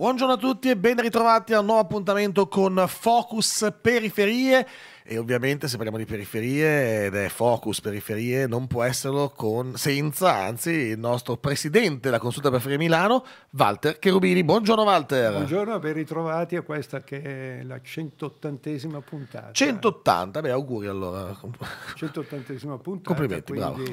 Buongiorno a tutti e ben ritrovati a un nuovo appuntamento con Focus Periferie e ovviamente se parliamo di periferie ed è Focus Periferie non può esserlo con, senza anzi il nostro presidente della Consulta Periferie Milano Walter Cherubini. Buongiorno Walter. Buongiorno, ben ritrovati a questa che è la 180esima puntata. 180, beh auguri allora. 180esima puntata. Complimenti, bravo.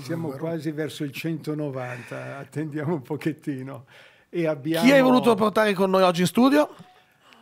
Siamo quasi verso il 190, attendiamo un pochettino. E abbiamo... Chi hai voluto portare con noi oggi in studio?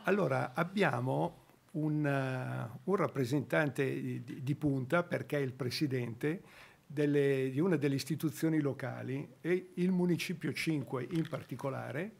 Allora, abbiamo un, uh, un rappresentante di, di, punta, perché è il presidente delle, di una delle istituzioni locali, e il Municipio 5 in particolare,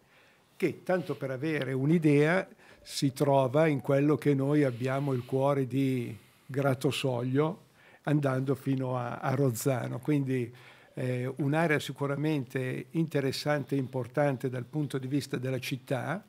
che tanto per avere un'idea si trova in quello che noi abbiamo il cuore di Gratosoglio, andando fino a, a Rozzano. Quindi eh, un'area sicuramente interessante e importante dal punto di vista della città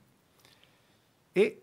e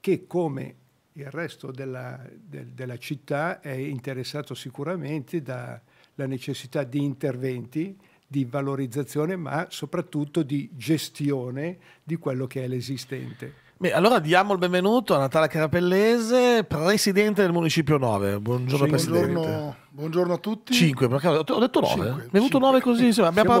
che come il resto della, de, della città è interessato sicuramente dalla necessità di interventi di valorizzazione ma soprattutto di gestione di quello che è l'esistente. Beh, allora diamo il benvenuto a Natale Carapellese, presidente del Municipio 9. Buongiorno, presidente. Buongiorno, buongiorno, a tutti. 5, perché ho detto 9. Mi è venuto 9 così, insomma, abbiamo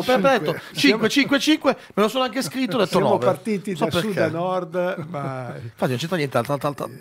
detto 5, 5, 5, me lo sono anche scritto, ho detto Siamo 9. Siamo partiti so da perché. sud a nord, ma... Infatti non c'entra niente,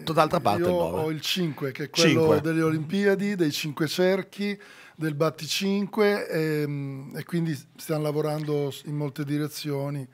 tutt'altra parte Io il 9. ho il 5, che è quello 5. delle Olimpiadi, dei 5 cerchi, del Batti 5 e, e quindi stiamo lavorando in molte direzioni.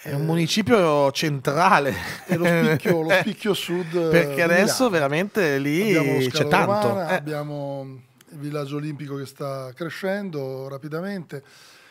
È un municipio centrale. È lo spicchio, lo spicchio sud. Perché adesso veramente lì c'è tanto. Romana, eh. Abbiamo il villaggio olimpico che sta crescendo rapidamente.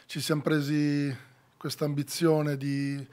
Ci siamo presi questa ambizione di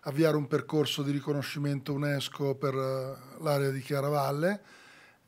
avviare un percorso di riconoscimento UNESCO per l'area di Chiaravalle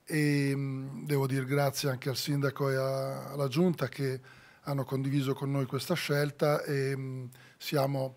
e devo dire grazie anche al sindaco e alla giunta che hanno condiviso con noi questa scelta e siamo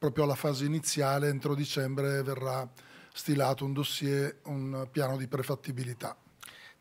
proprio alla fase iniziale, entro dicembre verrà stilato un dossier, un piano di prefattibilità.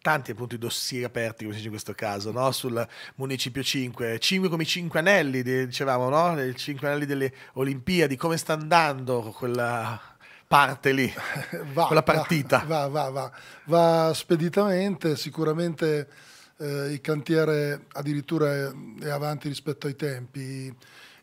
Tanti appunto i dossier aperti, come si dice in questo caso, no? sul Municipio 5, 5 come i 5 anelli, dicevamo, no? I 5 anelli delle Olimpiadi, come sta andando quella parte lì, va, quella partita? Va, va, va, va, speditamente, sicuramente eh, il cantiere addirittura è, è avanti rispetto ai tempi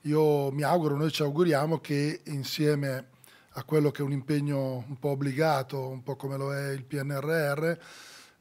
io mi auguro, noi ci auguriamo che insieme a quello che è un impegno un po' obbligato, un po' come lo è il PNRR,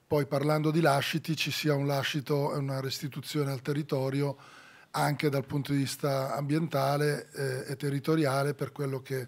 poi parlando di lasciti ci sia un lascito e una restituzione al territorio anche dal punto di vista ambientale eh, e territoriale per quello che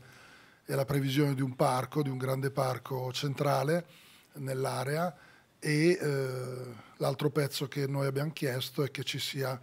è la previsione di un parco, di un grande parco centrale nell'area e eh, l'altro pezzo che noi abbiamo chiesto è che ci sia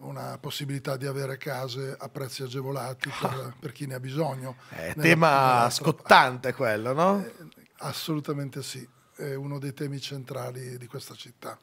una possibilità di avere case a prezzi agevolati per, ah. per chi ne ha bisogno. È nella, tema scottante quello, no? Eh, assolutamente sì, è uno dei temi centrali di questa città.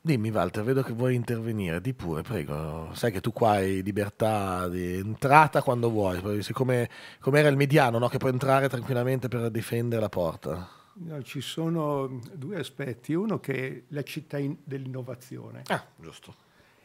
Dimmi Walter, vedo che vuoi intervenire, di pure, prego. Sai che tu qua hai libertà di entrata quando vuoi, siccome come era il mediano, no? che puoi entrare tranquillamente per difendere la porta. No, ci sono due aspetti. Uno che è la città in, dell'innovazione. Ah, giusto.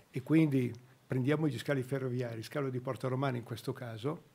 E quindi prendiamo gli scali ferroviari, scalo di Porta Romana in questo caso.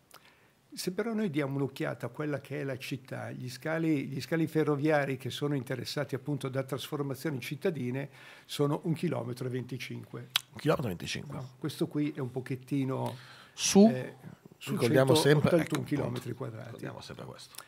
Se però noi diamo un'occhiata a quella che è la città, gli scali, gli scali ferroviari che sono interessati appunto da trasformazioni cittadine sono un chilometro e 25. Un chilometro e 25. No, questo qui è un pochettino... Su, eh, su ricordiamo sempre... 81 ecco, km quadrati. Ricordiamo sempre questo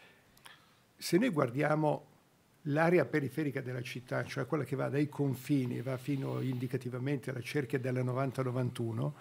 se noi guardiamo l'area periferica della città, cioè quella che va dai confini e va fino indicativamente alla cerchia della 90-91,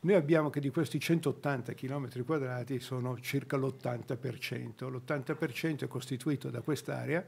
noi abbiamo che di questi 180 km quadrati sono circa l'80%. L'80% è costituito da quest'area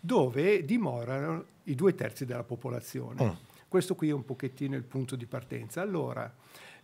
dove dimorano i due terzi della popolazione. Mm. Questo qui è un pochettino il punto di partenza. Allora,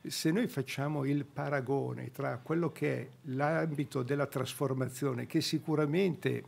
se noi facciamo il paragone tra quello che è l'ambito della trasformazione, che sicuramente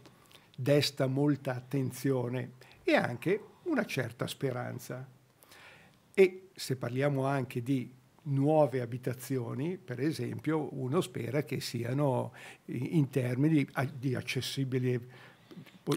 desta molta attenzione e anche una certa speranza. E se parliamo anche di nuove abitazioni, per esempio, uno spera che siano in termini di accessibili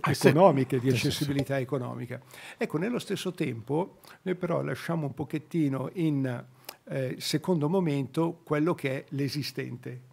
ah, economiche, di accessibilità economica. Ecco, nello stesso tempo noi però lasciamo un pochettino in eh, secondo momento quello che è l'esistente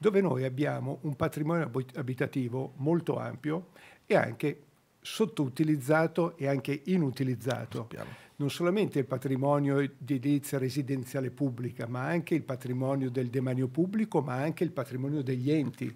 dove noi abbiamo un patrimonio abitativo molto ampio e anche sottoutilizzato e anche inutilizzato. Non solamente il patrimonio di edilizia residenziale pubblica, ma anche il patrimonio del demanio pubblico, ma anche il patrimonio degli enti.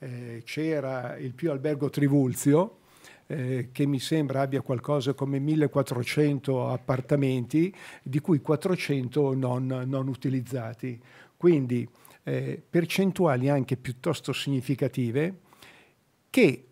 Eh, c'era il Pio Albergo Trivulzio, eh, che mi sembra abbia qualcosa come 1400 appartamenti, di cui 400 non, non utilizzati. Quindi eh, percentuali anche piuttosto significative che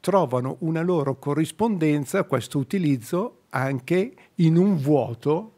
trovano una loro corrispondenza questo utilizzo anche in un vuoto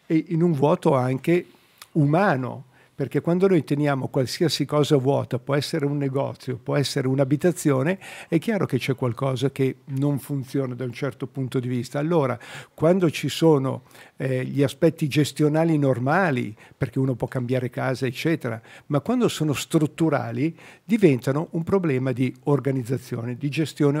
e in un vuoto anche umano, perché quando noi teniamo qualsiasi cosa vuota, può essere un negozio, può essere un'abitazione, è chiaro che c'è qualcosa che non funziona da un certo punto di vista. Allora, quando ci sono eh, gli aspetti gestionali normali, perché uno può cambiare casa, eccetera, ma quando sono strutturali, diventano un problema di organizzazione, di gestione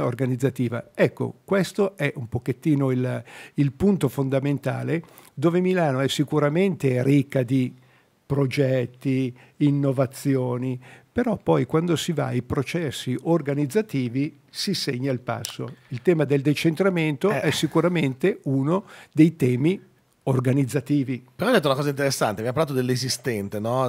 organizzativa. Ecco, questo è un pochettino il, il punto fondamentale dove Milano è sicuramente ricca di progetti, innovazioni, però poi quando si va ai processi organizzativi si segna il passo. Il tema del decentramento eh. è sicuramente uno dei temi organizzativi. Però hai detto una cosa interessante, mi ha parlato dell'esistente, no?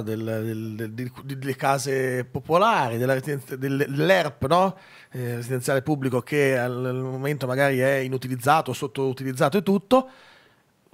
del, del, del, delle case popolari, dell'ERP, no? eh, residenziale pubblico che al momento magari è inutilizzato, sottoutilizzato e tutto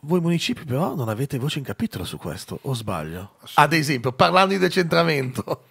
voi municipi però non avete voce in capitolo su questo, o sbaglio? Ad esempio, parlando di decentramento.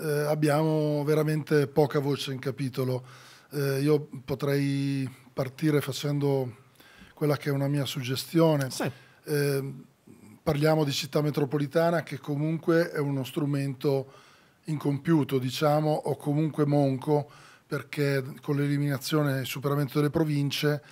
Eh, abbiamo veramente poca voce in capitolo. Eh, io potrei partire facendo quella che è una mia suggestione. Sì. Eh, parliamo di città metropolitana che comunque è uno strumento incompiuto, diciamo, o comunque monco, perché con l'eliminazione e il superamento delle province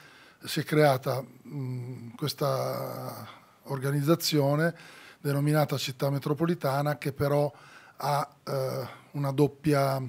si è creata mh, questa organizzazione denominata città metropolitana che però ha eh, una doppia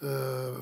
eh,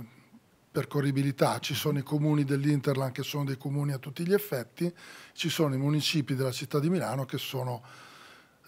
percorribilità. Ci sono i comuni dell'Interland che sono dei comuni a tutti gli effetti, ci sono i municipi della città di Milano che sono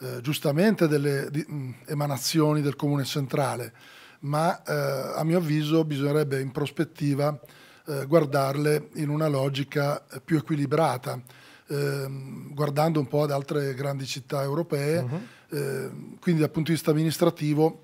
eh, giustamente delle di, mh, emanazioni del comune centrale, ma eh, a mio avviso bisognerebbe in prospettiva eh, guardarle in una logica più equilibrata, eh, guardando un po' ad altre grandi città europee. Uh-huh. Eh, quindi dal punto di vista amministrativo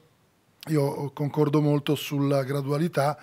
io concordo molto sulla gradualità.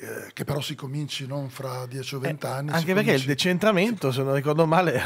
Eh, che però si cominci non fra 10 o 20 eh, anni. Anche perché cominci... il decentramento, se non ricordo male, è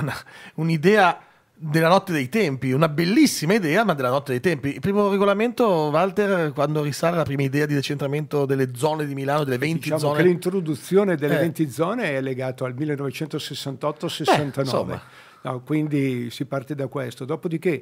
un'idea della notte dei tempi, una bellissima idea, ma della notte dei tempi. Il primo regolamento, Walter, quando risale la prima idea di decentramento delle zone di Milano, delle 20 diciamo zone. Che l'introduzione delle eh. 20 zone è legato al 1968-69. Eh, no, quindi si parte da questo. Dopodiché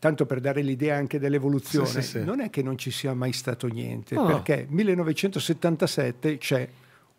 tanto per dare l'idea anche dell'evoluzione, sì, sì, sì. non è che non ci sia mai stato niente, no. perché 1977 c'è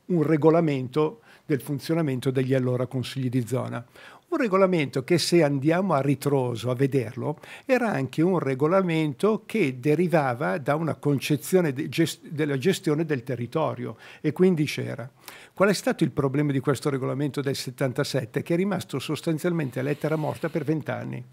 un regolamento del funzionamento degli allora consigli di zona. Un regolamento che se andiamo a ritroso a vederlo era anche un regolamento che derivava da una concezione de gest della gestione del territorio e quindi c'era. Qual è stato il problema di questo regolamento del 77? Che è rimasto sostanzialmente lettera morta per vent'anni.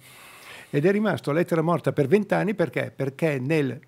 Ed è rimasto lettera morta per vent'anni perché? Perché nel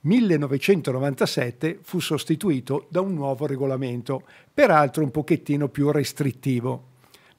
1997 fu sostituito da un nuovo regolamento, peraltro un pochettino più restrittivo.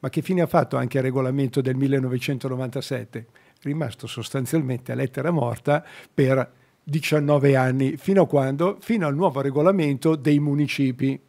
Ma che fine ha fatto anche il regolamento del 1997? Rimasto sostanzialmente a lettera morta per 19 anni, fino a quando? Fino al nuovo regolamento dei municipi.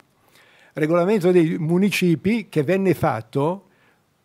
Regolamento dei municipi che venne fatto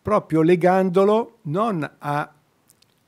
proprio legandolo non a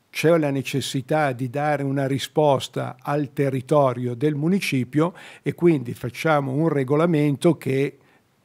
c'è la necessità di dare una risposta al territorio del municipio e quindi facciamo un regolamento che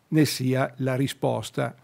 ne sia la risposta.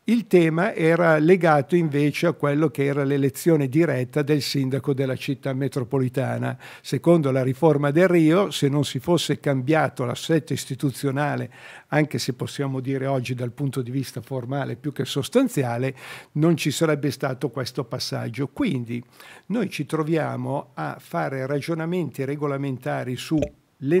Il tema era legato invece a quello che era l'elezione diretta del sindaco della città metropolitana. Secondo la riforma del Rio, se non si fosse cambiato l'assetto istituzionale, anche se possiamo dire oggi dal punto di vista formale più che sostanziale, non ci sarebbe stato questo passaggio. Quindi noi ci troviamo a fare ragionamenti regolamentari sulle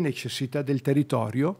necessità del territorio,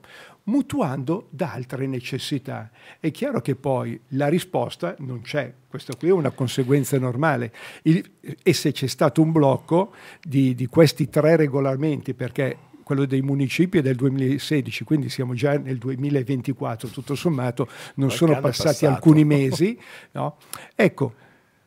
mutuando da altre necessità. È chiaro che poi la risposta non c'è, questa qui è una conseguenza normale. Il, e se c'è stato un blocco di, di questi tre regolamenti, perché quello dei municipi è del 2016, quindi siamo già nel 2024, tutto sommato non Qualche sono passati alcuni mesi. no? Ecco,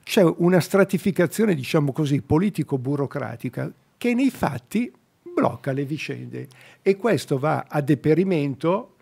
c'è una stratificazione, diciamo così, politico-burocratica che nei fatti blocca le vicende e questo va a deperimento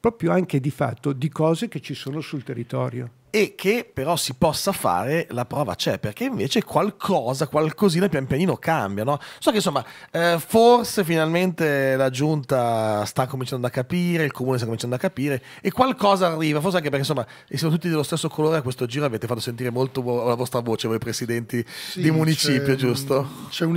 proprio anche di fatto di cose che ci sono sul territorio. E che però si possa fare la prova c'è perché invece qualcosa qualcosina pian pianino cambia no? so che insomma eh, forse finalmente la giunta sta cominciando a capire il comune sta cominciando a capire e qualcosa arriva forse anche perché insomma siamo tutti dello stesso colore a questo giro avete fatto sentire molto la vostra voce voi presidenti Sì, di municipio giusto? C'è un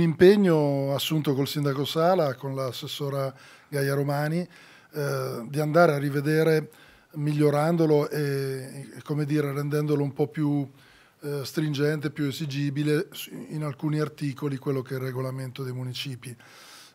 impegno assunto col sindaco Sala, con l'assessora Gaia Romani, eh, di andare a rivedere migliorandolo e, come dire, rendendolo un po' più eh, stringente, più esigibile in alcuni articoli quello che è il regolamento dei municipi.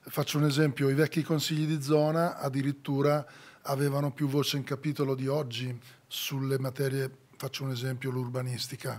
Faccio un esempio, i vecchi consigli di zona addirittura avevano più voce in capitolo di oggi sulle materie, faccio un esempio, l'urbanistica.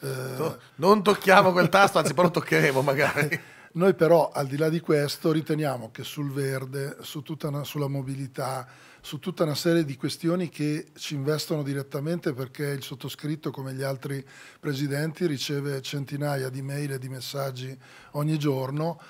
Eh, No, non tocchiamo quel tasto anzi poi lo toccheremo magari Noi però, al di là di questo, riteniamo che sul verde, su tutta una- sulla mobilità, su tutta una serie di questioni che ci investono direttamente perché il sottoscritto, come gli altri presidenti, riceve centinaia di mail e di messaggi ogni giorno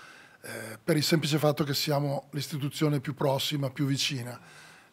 eh, per il semplice fatto che siamo l'istituzione più prossima, più vicina.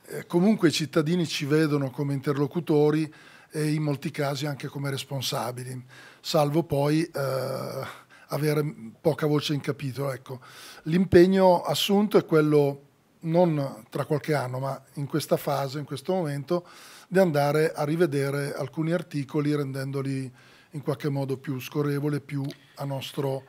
Eh, comunque i cittadini ci vedono come interlocutori e in molti casi anche come responsabili, salvo poi eh, avere poca voce in capitolo. Ecco. L'impegno assunto è quello non tra qualche anno, ma in questa fase, in questo momento, di andare a rivedere alcuni articoli rendendoli in qualche modo più scorrevoli, più a nostro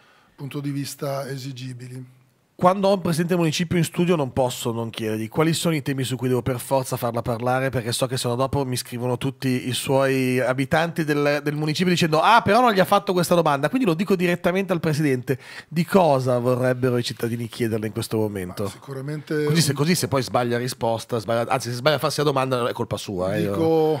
punto di vista esigibili. Quando ho un presidente del municipio in studio non posso non chiedergli quali sono i temi su cui devo per forza farla parlare perché so che se no dopo mi scrivono tutti i suoi abitanti del, del municipio dicendo ah però non gli ha fatto questa domanda. Quindi lo dico direttamente al presidente di cosa vorrebbero i cittadini chiederle in questo momento? Sicuramente così se, così se poi sbaglia risposta sbaglia- anzi se sbaglia a farsi la domanda è colpa sua eh, io- Dico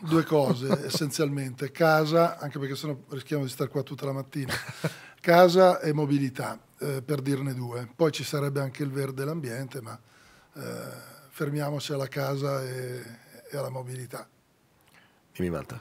due cose essenzialmente, casa, anche perché sennò rischiamo di stare qua tutta la mattina, casa e mobilità, eh, per dirne due. Poi ci sarebbe anche il verde e l'ambiente, ma eh, fermiamoci alla casa e, e alla mobilità. dimmi Walter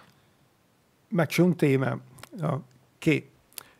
Ma c'è un tema no, che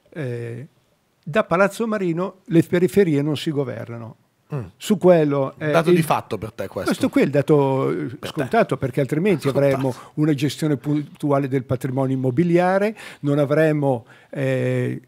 eh, da Palazzo Marino le periferie non si governano. Mm. Su quello è dato il- di fatto per te questo, Questo qui è il dato eh, te. scontato perché altrimenti Scontato. avremmo una gestione puntuale del patrimonio immobiliare, non avremmo eh,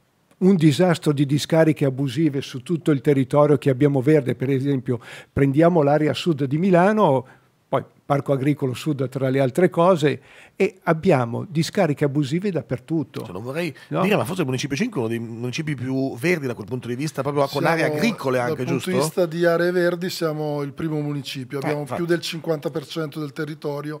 un disastro di discariche abusive su tutto il territorio che abbiamo verde, per esempio prendiamo l'area sud di Milano, poi Parco Agricolo Sud tra le altre cose, e abbiamo discariche abusive dappertutto. Cioè, non vorrei No. dire, ma forse il municipio 5 è uno dei municipi più verdi da quel punto di vista, proprio con aree Siamo, agricole anche, dal giusto? punto di vista di aree verdi siamo il primo municipio, abbiamo infatti. più del 50% del territorio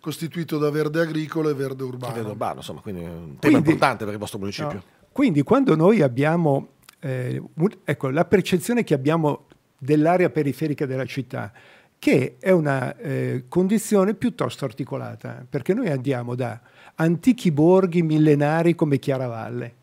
costituito da verde agricolo e verde urbano. Verde urbano, insomma, quindi è un tema Quindi- importante per il vostro municipio. No? Quindi quando noi abbiamo, eh, un- ecco, la percezione che abbiamo dell'area periferica della città, che è una eh, condizione piuttosto articolata, perché noi andiamo da antichi borghi millenari come Chiaravalle,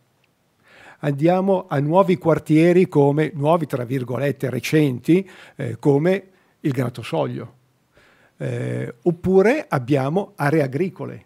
andiamo a nuovi quartieri come, nuovi tra virgolette recenti, eh, come il Gratosoglio, Eh, oppure abbiamo aree agricole,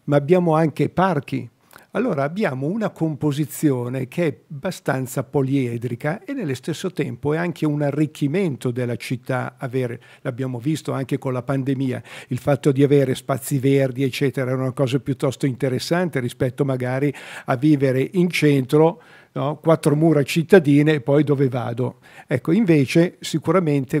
ma abbiamo anche parchi. Allora abbiamo una composizione che è abbastanza poliedrica e nello stesso tempo è anche un arricchimento della città. Avere, l'abbiamo visto anche con la pandemia, il fatto di avere spazi verdi eccetera è una cosa piuttosto interessante rispetto magari a vivere in centro no? quattro mura cittadine e poi dove vado. Ecco, invece sicuramente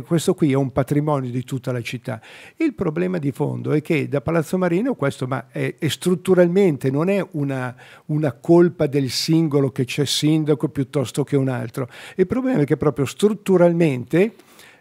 questo qui è un patrimonio di tutta la città. Il problema di fondo è che da Palazzo Marino questo ma è, è strutturalmente, non è una, una colpa del singolo che c'è sindaco piuttosto che un altro. Il problema è che proprio strutturalmente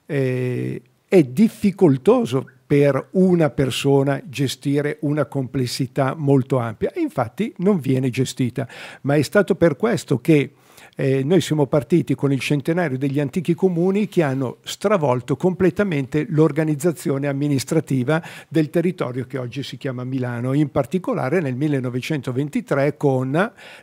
eh, è difficoltoso per una persona gestire una complessità molto ampia e infatti non viene gestita. Ma è stato per questo che eh, noi siamo partiti con il centenario degli antichi comuni che hanno stravolto completamente l'organizzazione amministrativa del territorio che oggi si chiama Milano, in particolare nel 1923 con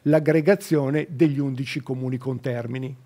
l'aggregazione degli undici comuni contermini,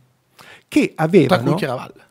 che Tra cui avevano... Chiaravalle.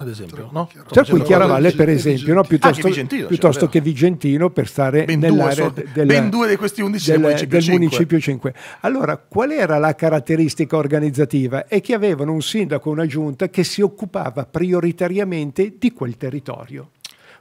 Ad esempio, no? Tra cui Chiaravalle, per esempio, no? piuttosto, ah, Vigentino, piuttosto cioè, che Vigentino per stare ben nell'area due, del, ben due di questi 11 del, municipio, del 5. municipio 5. Allora, qual era la caratteristica organizzativa? È che avevano un sindaco, una giunta che si occupava prioritariamente di quel territorio.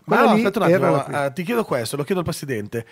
Ma no, aspetta un attimo, uh, ti chiedo questo, lo chiedo al Presidente.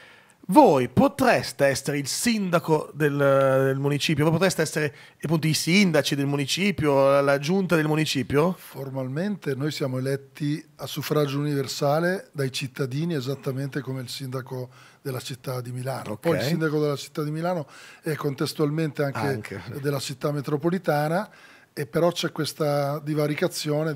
Voi potreste essere il sindaco del, del, municipio, voi potreste essere appunto i sindaci del municipio, la giunta del municipio? Formalmente noi siamo eletti a suffragio universale dai cittadini esattamente come il sindaco della città di Milano. Okay. Poi il sindaco della città di Milano è contestualmente anche, anche. della città metropolitana e però c'è questa divaricazione,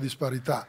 disparità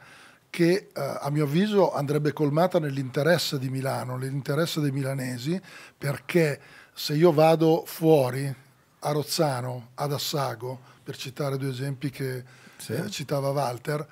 che eh, a mio avviso andrebbe colmata nell'interesse di Milano, nell'interesse dei milanesi, perché se io vado fuori a Rozzano, ad Assago, per citare due esempi che sì. eh, citava Walter,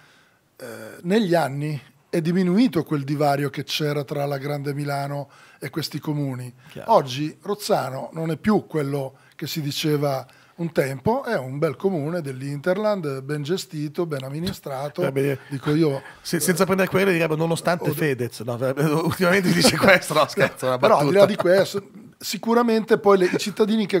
eh, negli anni è diminuito quel divario che c'era tra la grande Milano e questi comuni. Chiaro. Oggi Rozzano non è più quello che si diceva un tempo è un bel comune dell'Interland, ben gestito, ben amministrato. Eh beh, dico io, se, senza prendere quello direbbe nonostante Fedez, no, ultimamente dice questo, no scherzo. Però al di là di questo, sicuramente poi le, i cittadini che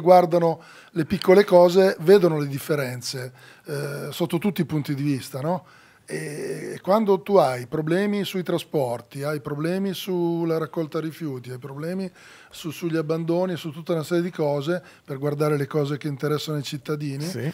guardano le piccole cose vedono le differenze eh, sotto tutti i punti di vista, no? E quando tu hai problemi sui trasporti, hai problemi sulla raccolta rifiuti, hai problemi su, sugli abbandoni, su tutta una serie di cose per guardare le cose che interessano i cittadini, sì. eh,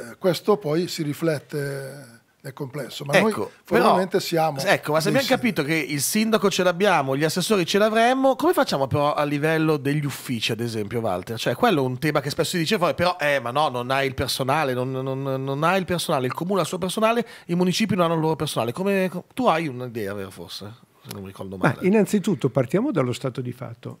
questo poi si riflette nel complesso. Ma ecco, noi formalmente siamo. Ecco, ma se abbiamo capito che il sindaco ce l'abbiamo, gli assessori ce l'avremmo, come facciamo però a livello degli uffici, ad esempio, Walter? Cioè, quello è un tema che spesso si dice fuori, però, eh, ma no, non hai il personale, non, non, non hai il personale, il comune ha il suo personale, i municipi non hanno il loro personale. Come, tu hai un'idea, vero, forse? Se non mi ricordo male. Ma innanzitutto partiamo dallo stato di fatto.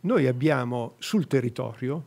Noi abbiamo sul territorio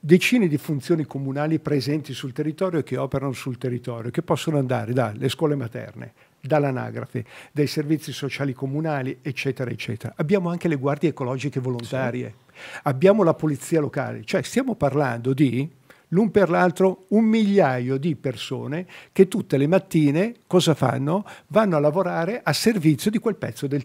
decine di funzioni comunali presenti sul territorio e che operano sul territorio, che possono andare dalle scuole materne, dall'anagrafe, dai servizi sociali comunali, eccetera, eccetera. Abbiamo anche le guardie ecologiche volontarie, sì. abbiamo la polizia locale, cioè stiamo parlando di l'un per l'altro un migliaio di persone che tutte le mattine cosa fanno? Vanno a lavorare a servizio di quel pezzo del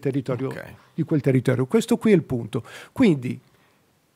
territorio, okay. di quel territorio. Questo qui è il punto. Quindi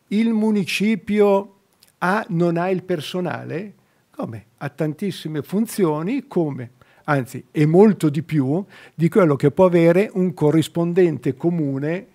il municipio ha, non ha il personale? Come? Ha tantissime funzioni, come? Anzi, è molto di più di quello che può avere un corrispondente comune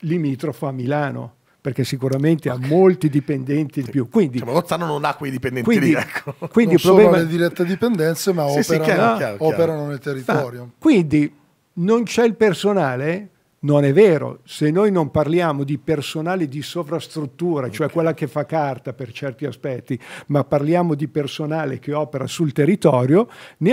limitrofo a Milano perché sicuramente okay. ha molti dipendenti in più. Quindi, diciamo, Rozzano non ha quei dipendenti quindi, lì, ecco. quindi non problema... sono le dirette dipendenze, ma sì, operano, sì, chiaro, chiaro, operano chiaro. nel territorio. Ah, quindi non c'è il personale? Non è vero, se noi non parliamo di personale di sovrastruttura, cioè quella che fa carta per certi aspetti, ma parliamo di personale che opera sul territorio, ne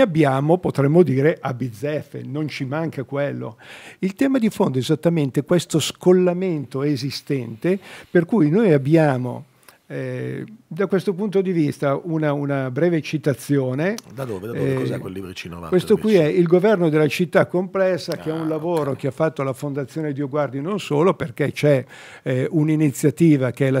abbiamo, potremmo dire, a bizzeffe, non ci manca quello. Il tema di fondo è esattamente questo scollamento esistente, per cui noi abbiamo eh, da questo punto di vista una, una breve citazione. Da dove? Da dove? Eh, Cos'è quel libricino? Questo qui è il governo della città complessa, che ah, è un ah, lavoro okay. che ha fatto la Fondazione Dio Guardi non solo, perché c'è eh, un'iniziativa che è la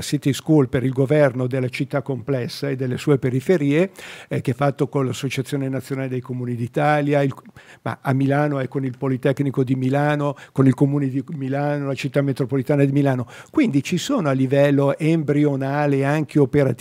City School per il governo della città complessa e delle sue periferie, eh, che è fatto con l'Associazione Nazionale dei Comuni d'Italia, il, ma a Milano è con il Politecnico di Milano, con il Comune di Milano, la città metropolitana di Milano. Quindi ci sono a livello embrionale anche operativo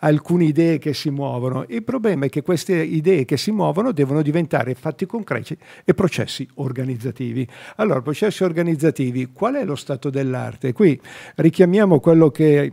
alcune idee che si muovono. Il problema è che queste idee che si muovono devono diventare fatti concreti e processi organizzativi. Allora, processi organizzativi, qual è lo stato dell'arte? Qui richiamiamo quello che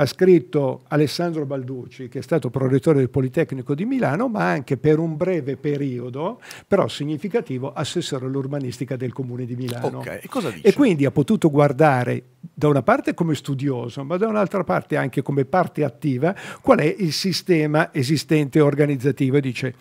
ha scritto Alessandro Balducci, che è stato prorettore del Politecnico di Milano, ma anche per un breve periodo, però significativo, assessore all'urbanistica del Comune di Milano. Okay. E, e quindi ha potuto guardare da una parte come studioso, ma da un'altra parte anche come parte attiva, qual è il sistema esistente organizzativo. E dice,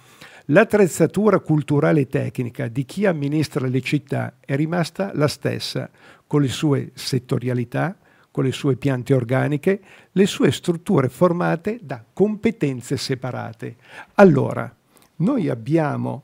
l'attrezzatura culturale e tecnica di chi amministra le città è rimasta la stessa, con le sue settorialità, con le sue piante organiche, le sue strutture formate da competenze separate. Allora, noi abbiamo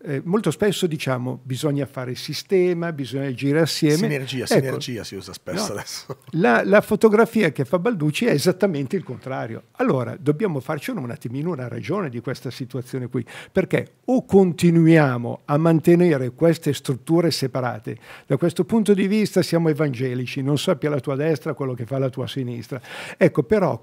eh, molto spesso diciamo bisogna fare sistema, bisogna agire assieme. Sinergia, ecco, sinergia si usa spesso no, adesso. La, la, fotografia che fa Balducci è esattamente il contrario. Allora, dobbiamo farcene un attimino una ragione di questa situazione qui, perché o continuiamo a mantenere queste strutture separate, da questo punto di vista siamo evangelici, non sappia la tua destra quello che fa la tua sinistra. Ecco, però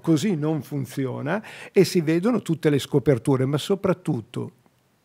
così non funziona e si vedono tutte le scoperture, ma soprattutto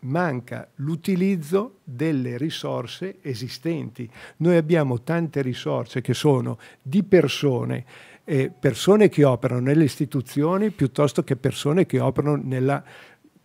manca l'utilizzo delle risorse esistenti. Noi abbiamo tante risorse che sono di persone, eh, persone che operano nelle istituzioni piuttosto che persone che operano nella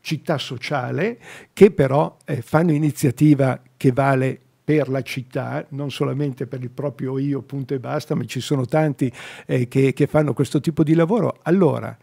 città sociale, che però eh, fanno iniziativa che vale per la città, non solamente per il proprio io, punto e basta, ma ci sono tanti eh, che, che fanno questo tipo di lavoro. Allora,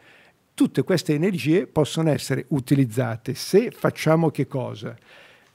tutte queste energie possono essere utilizzate se facciamo che cosa?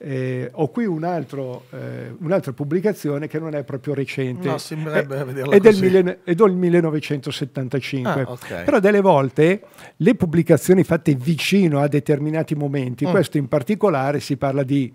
Eh, ho qui un altro, eh, un'altra pubblicazione che non è proprio recente, no, sembrerebbe è, vederla è, del mille, è del 1975, ah, okay. però delle volte le pubblicazioni fatte vicino a determinati momenti, mm. questo in particolare si parla di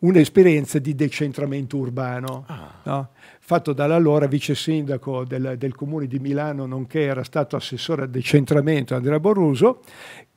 un'esperienza di decentramento urbano, ah. no? fatto dall'allora vice sindaco del, del, comune di Milano, nonché era stato assessore al decentramento Andrea Borruso,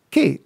che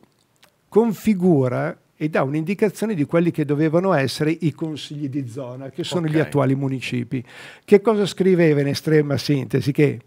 configura e dà un'indicazione di quelli che dovevano essere i consigli di zona, che sono okay. gli attuali municipi. Che cosa scriveva in estrema sintesi? Che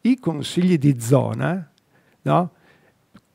i consigli di zona no,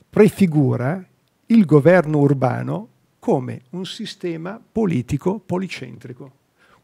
prefigura il governo urbano come un sistema politico policentrico.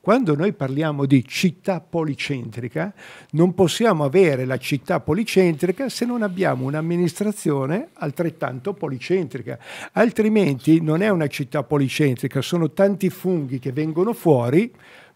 Quando noi parliamo di città policentrica, non possiamo avere la città policentrica se non abbiamo un'amministrazione altrettanto policentrica. Altrimenti non è una città policentrica, sono tanti funghi che vengono fuori,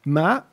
ma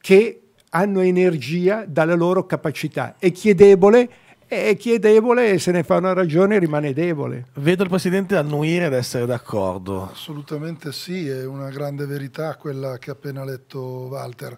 che hanno energia dalla loro capacità e chi è debole e chi è debole se ne fa una ragione rimane debole. Vedo il Presidente annuire ed essere d'accordo. Assolutamente sì, è una grande verità quella che ha appena letto Walter.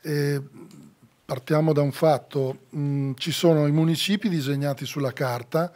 E partiamo da un fatto, mm, ci sono i municipi disegnati sulla carta,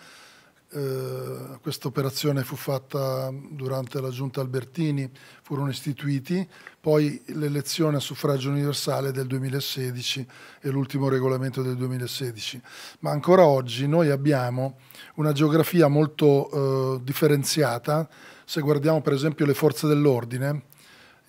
eh, questa operazione fu fatta durante la giunta Albertini, furono istituiti, poi l'elezione a suffragio universale del 2016 e l'ultimo regolamento del 2016. Ma ancora oggi noi abbiamo una geografia molto eh, differenziata, se guardiamo per esempio le forze dell'ordine,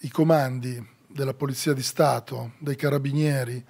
i comandi della Polizia di Stato, dei Carabinieri,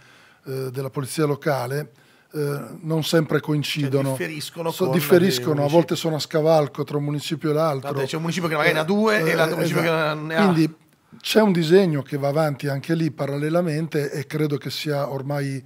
eh, della Polizia Locale, eh, non sempre coincidono. Cioè, differiscono, so, differiscono a volte sono a scavalco tra un municipio e l'altro. Vabbè, c'è un municipio che magari ne ha due eh, e l'altro municipio esatto. che ne ha. Quindi c'è un disegno che va avanti anche lì parallelamente e credo che sia ormai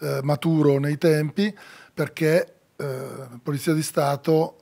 eh, maturo nei tempi perché eh, Polizia di Stato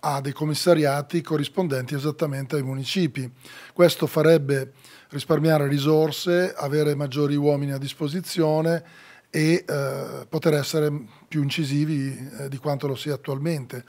ha dei commissariati corrispondenti esattamente ai municipi. Questo farebbe risparmiare risorse, avere maggiori uomini a disposizione e eh, poter essere più incisivi eh, di quanto lo sia attualmente.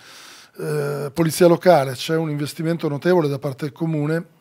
Eh, polizia locale, c'è un investimento notevole da parte del comune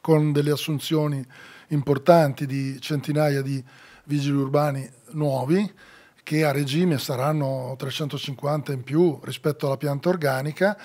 con delle assunzioni importanti di centinaia di vigili urbani nuovi che a regime saranno 350 in più rispetto alla pianta organica.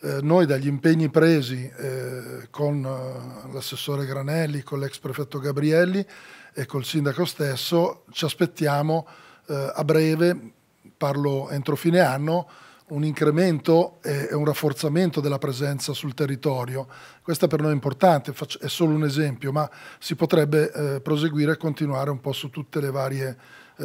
Eh, noi dagli impegni presi eh, con eh, l'assessore Granelli, con l'ex prefetto Gabrielli, e col sindaco stesso ci aspettiamo eh, a breve, parlo entro fine anno, un incremento e un rafforzamento della presenza sul territorio. Questo per noi è importante, è solo un esempio, ma si potrebbe eh, proseguire e continuare un po' su tutte le varie eh,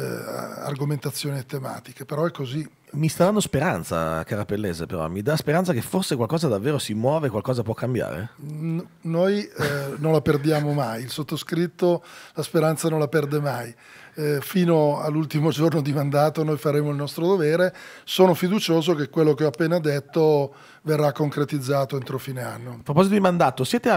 argomentazioni e tematiche, però è così. Mi sta dando speranza Carapellese, però mi dà speranza che forse qualcosa davvero si muove, qualcosa può cambiare? N- noi eh, non la perdiamo mai, il sottoscritto la speranza non la perde mai eh, fino all'ultimo giorno di mandato noi faremo il nostro dovere. Sono fiducioso che quello che ho appena detto verrà concretizzato entro fine anno. A proposito di mandato, siete a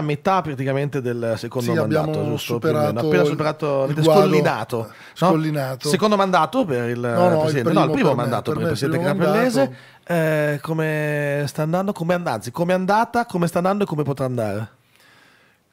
metà praticamente del secondo sì, mandato, abbiamo giusto? Superato appena superato, avete scollinato. scollinato. No? Secondo mandato per il no, no, Presidente, il no, il primo per mandato me, per, il Presidente Capellese. Eh, come sta andando? Come anzi, come è andata, come sta andando e come potrà andare?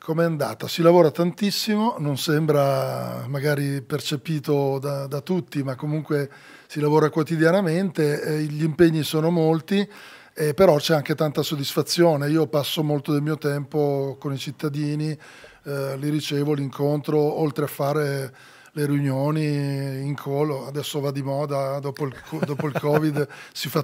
Com'è andata? Si lavora tantissimo, non sembra magari percepito da, da tutti, ma comunque si lavora quotidianamente, eh, gli impegni sono molti eh, però c'è anche tanta soddisfazione. Io passo molto del mio tempo con i cittadini, eh, li ricevo, li incontro, oltre a fare le riunioni in call, adesso va di moda, dopo il, dopo il Covid si fa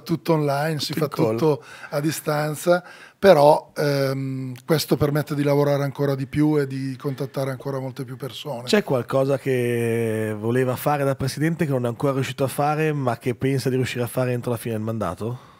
tutto online, si fa tutto a distanza, però ehm, questo permette di lavorare ancora di più e di contattare ancora molte più persone. C'è qualcosa che voleva fare da Presidente che non è ancora riuscito a fare, ma che pensa di riuscire a fare entro la fine del mandato?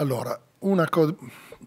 Allora, cosa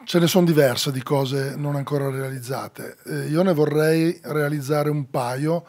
ce ne sono diverse di cose non ancora realizzate. Eh, io ne vorrei realizzare un paio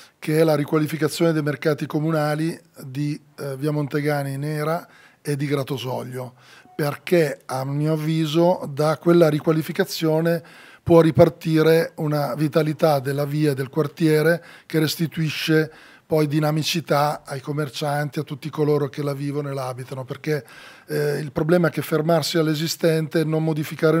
che è la riqualificazione dei mercati comunali di eh, Via Montegani Nera e di Gratosoglio, perché a mio avviso da quella riqualificazione può ripartire una vitalità della via e del quartiere che restituisce poi dinamicità ai commercianti, a tutti coloro che la vivono e la abitano, perché eh, il problema è che fermarsi all'esistente e non modificare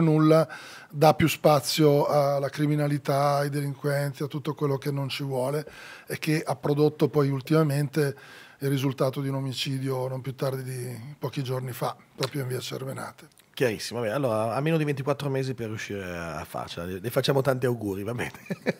nulla dà più spazio alla criminalità, ai delinquenti, a tutto quello che non ci vuole e che ha prodotto poi ultimamente il risultato di un omicidio non più tardi di pochi giorni fa, proprio in via Cervenate. Chiarissimo, bene. allora a meno di 24 mesi per riuscire a farcela, le facciamo tanti auguri, va bene.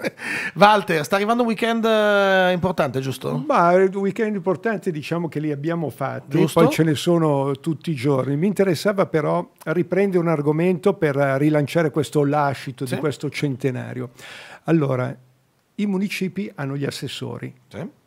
Walter, sta arrivando un weekend eh, importante, giusto? Ma un weekend importante diciamo che li abbiamo fatti, giusto? poi ce ne sono tutti i giorni. Mi interessava però riprendere un argomento per rilanciare questo lascito sì. di questo centenario. Allora, i municipi hanno gli assessori. Sì.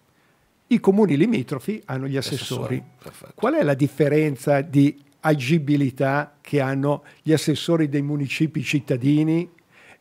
I comuni limitrofi hanno gli assessori. assessori. Qual è la differenza di agibilità che hanno gli assessori dei municipi cittadini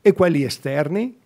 e quelli esterni?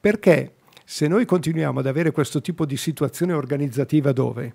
Perché se noi continuiamo ad avere questo tipo di situazione organizzativa dove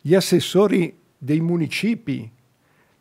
gli assessori dei municipi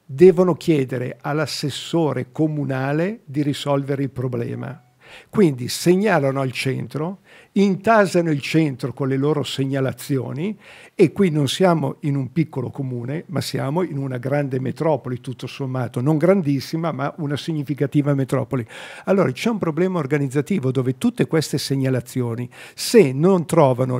devono chiedere all'assessore comunale di risolvere il problema, quindi segnalano al centro intasano il centro con le loro segnalazioni e qui non siamo in un piccolo comune, ma siamo in una grande metropoli, tutto sommato, non grandissima, ma una significativa metropoli. Allora c'è un problema organizzativo dove tutte queste segnalazioni, se non trovano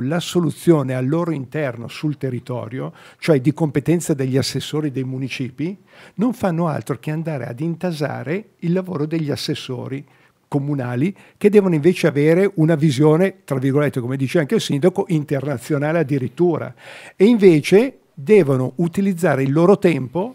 la soluzione al loro interno sul territorio, cioè di competenza degli assessori dei municipi, non fanno altro che andare ad intasare il lavoro degli assessori comunali che devono invece avere una visione, tra virgolette, come dice anche il sindaco, internazionale addirittura. E invece devono utilizzare il loro tempo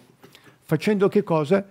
facendo che cosa?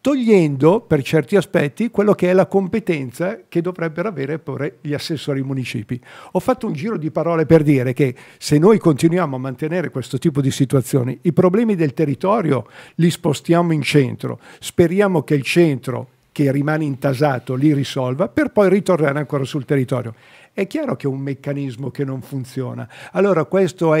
Togliendo per certi aspetti quello che è la competenza che dovrebbero avere pure gli assessori municipi. Ho fatto un giro di parole per dire che se noi continuiamo a mantenere questo tipo di situazioni, i problemi del territorio li spostiamo in centro. Speriamo che il centro che rimane intasato li risolva per poi ritornare ancora sul territorio. È chiaro che è un meccanismo che non funziona. Allora questo è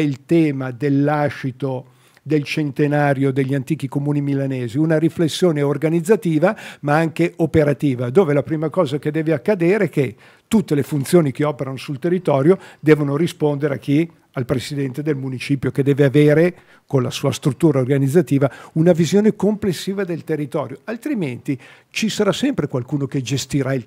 il tema dell'ascito del centenario degli antichi comuni milanesi, una riflessione organizzativa ma anche operativa, dove la prima cosa che deve accadere è che tutte le funzioni che operano sul territorio devono rispondere a chi? Al presidente del municipio che deve avere con la sua struttura organizzativa una visione complessiva del territorio, altrimenti ci sarà sempre qualcuno che gestirà il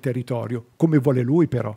territorio, come vuole lui però.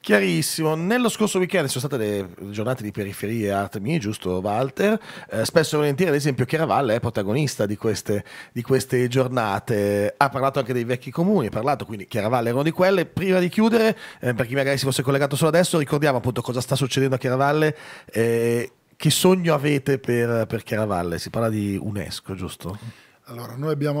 Chiarissimo, nello scorso weekend sono state le giornate di periferie Artemi, giusto Walter? Eh, spesso e volentieri, ad esempio, Chiaravalle è protagonista di queste, di queste, giornate, ha parlato anche dei vecchi comuni, ha parlato, quindi Chiaravalle era una di quelle. Prima di chiudere, eh, per chi magari si fosse collegato solo adesso, ricordiamo appunto cosa sta succedendo a Chiaravalle. Eh, che sogno avete per, per Chiaravalle? Si parla di UNESCO, giusto? Allora, noi abbiamo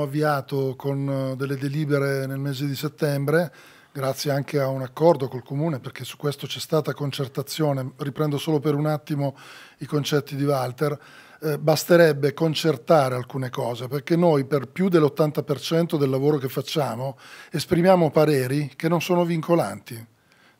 avviato con delle delibere nel mese di settembre grazie anche a un accordo col Comune, perché su questo c'è stata concertazione, riprendo solo per un attimo i concetti di Walter, eh, basterebbe concertare alcune cose, perché noi per più dell'80% del lavoro che facciamo esprimiamo pareri che non sono vincolanti.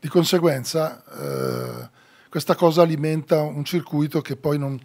Di conseguenza eh, questa cosa alimenta un circuito che poi non,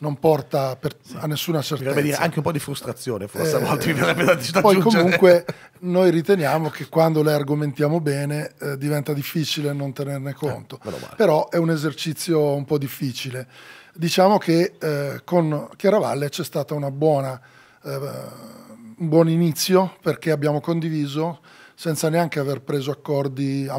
non porta per, sì. a nessuna certezza. Dire anche un po' di frustrazione, forse eh, a volte mi verrebbe da, da Poi comunque noi riteniamo che quando le argomentiamo bene eh, diventa difficile non tenerne conto. Eh, Però è un esercizio un po' difficile. Diciamo che eh, con Chiaravalle c'è stato una buona, eh, un buon inizio perché abbiamo condiviso senza neanche aver preso accordi a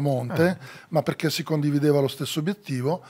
monte, eh. ma perché si condivideva lo stesso obiettivo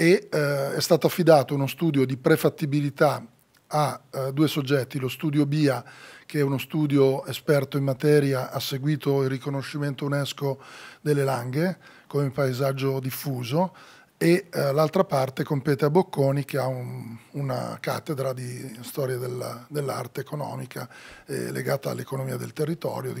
e eh, è stato affidato uno studio di prefattibilità ha eh, due soggetti, lo studio BIA che è uno studio esperto in materia, ha seguito il riconoscimento UNESCO delle Langhe come paesaggio diffuso e eh, l'altra parte compete a Bocconi che ha un, una cattedra di storia della, dell'arte economica eh, legata all'economia del territorio, di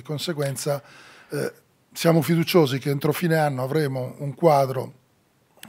conseguenza eh, siamo fiduciosi che entro fine anno avremo un quadro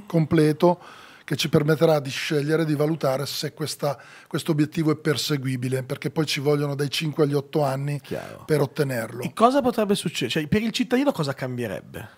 completo che ci permetterà di scegliere, di valutare se questo obiettivo è perseguibile, perché poi ci vogliono dai 5 agli 8 anni Chiaro. per ottenerlo. E cosa potrebbe succedere? Cioè, per il cittadino cosa cambierebbe?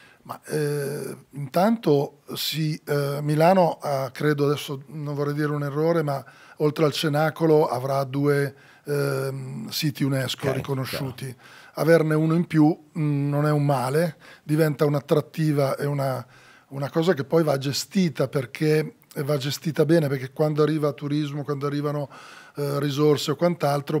Ma, eh, intanto sì, eh, Milano ha, credo adesso non vorrei dire un errore, ma oltre al cenacolo avrà due eh, siti UNESCO okay, riconosciuti. Chiaro. Averne uno in più mh, mm, non è un male, diventa un'attrattiva e una una cosa che poi va gestita perché va gestita bene perché quando arriva turismo, quando arrivano eh, risorse o quant'altro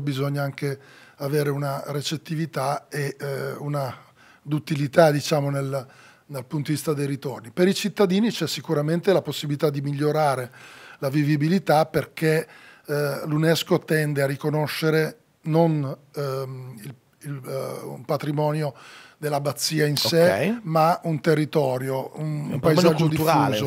bisogna anche avere una recettività e eh, una d'utilità diciamo nel, dal punto di vista dei ritorni. Per i cittadini c'è sicuramente la possibilità di migliorare la vivibilità perché eh, l'UNESCO tende a riconoscere non ehm, il, il, uh, un patrimonio dell'abbazia in sé, okay. ma un territorio, un, un paesaggio diffuso.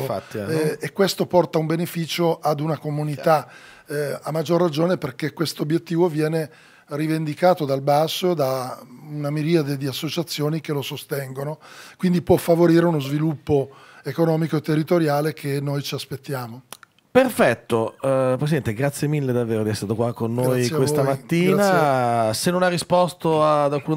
Infatti, eh, eh, e questo porta un beneficio ad una comunità, eh, a maggior ragione perché questo obiettivo viene rivendicato dal basso da una miriade di associazioni che lo sostengono, quindi può favorire uno sviluppo economico e territoriale che noi ci aspettiamo. Perfetto, uh, Presidente, grazie mille davvero di essere stato qua con noi grazie questa mattina. Grazie. Se non ha risposto ad alcune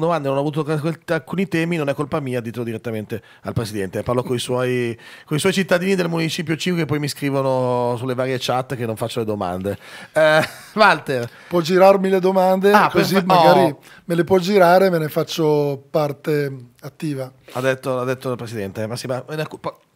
domande, non ha avuto alcuni temi, non è colpa mia, ditelo direttamente al Presidente. Parlo con i suoi, con i suoi cittadini del Municipio 5 che poi mi scrivono sulle varie chat che non faccio le domande. Uh, Walter. Può girarmi le domande, ah, così perfe- magari oh. me le può girare e me ne faccio parte attiva. Ha detto, ha detto il Presidente, ma sì, ma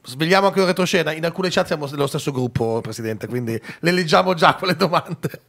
Svegliamo anche un retroscena. In alcune chat siamo dello stesso gruppo, Presidente, quindi le leggiamo già quelle domande.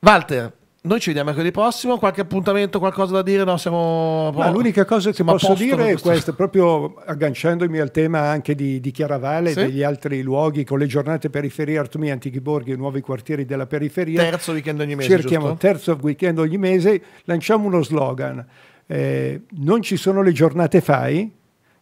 Walter, noi ci vediamo mercoledì prossimo. Qualche appuntamento, qualcosa da dire? No, siamo. Ma l'unica cosa che posso dire è questa, proprio agganciandomi al tema anche di, di Chiaravalle sì? e degli altri luoghi con le giornate periferie Artumi, Antichi Borghi e nuovi quartieri della periferia. Terzo weekend ogni mese. Cerchiamo giusto? terzo weekend ogni mese. Lanciamo uno slogan. Eh, non ci sono le giornate FAI,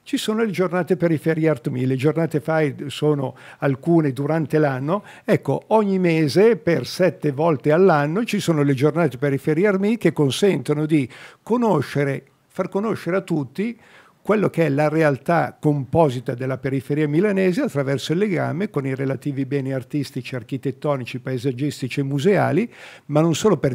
ci sono le giornate periferie Art Me, le giornate FAI sono alcune durante l'anno, ecco ogni mese per sette volte all'anno ci sono le giornate periferie Art che consentono di conoscere, far conoscere a tutti quello che è la realtà composita della periferia milanese attraverso il legame con i relativi beni artistici, architettonici, paesaggistici e museali, ma non solo per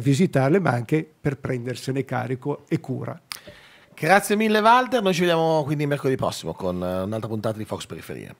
visitarle, ma anche per prendersene carico e cura. Grazie mille Walter, noi ci vediamo quindi mercoledì prossimo con eh, un'altra puntata di Fox Periferie.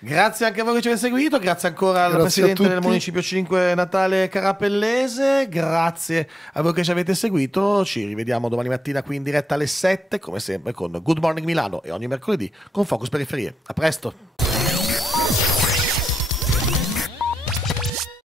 Grazie anche a voi che ci avete seguito, grazie ancora al grazie Presidente del Municipio 5 Natale Carapellese, grazie a voi che ci avete seguito, ci rivediamo domani mattina qui in diretta alle 7 come sempre con Good Morning Milano e ogni mercoledì con Focus Periferie. A presto!